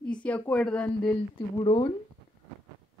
¿Y se acuerdan del tiburón?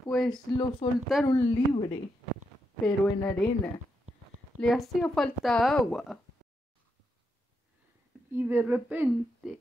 Pues lo soltaron libre, pero en arena. Le hacía falta agua. Y de repente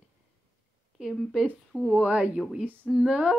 empezó a lloviznar.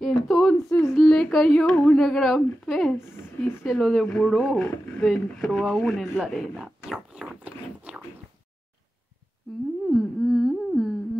Entonces le cayó una gran pez y se lo devoró dentro aún en la arena. Mm,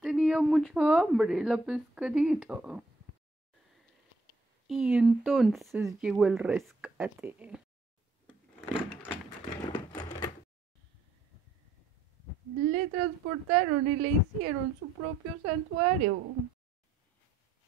Tenía mucha hambre la pescadita. Y entonces llegó el rescate. Le transportaron y le hicieron su propio santuario.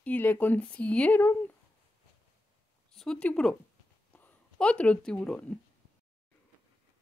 Y le consiguieron su tiburón. Otro tiburón.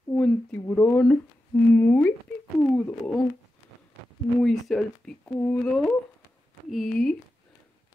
Un tiburón muy picudo, muy salpicudo y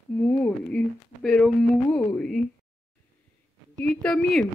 muy, pero muy. Y también